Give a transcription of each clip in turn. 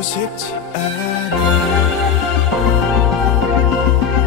울고 싶지 않아.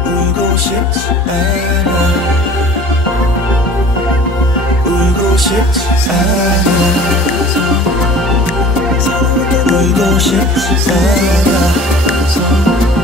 울고 싶지 않아. 울고 싶지 않아. 울고 싶지 않아.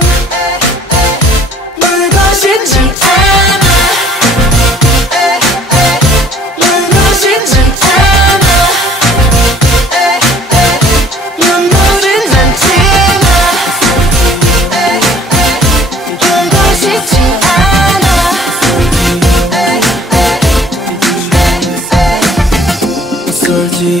걸 뒤에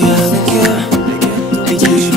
느껴